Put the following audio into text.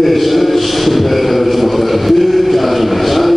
Και εσάς, το πέρασμα θα γίνει, κάτω.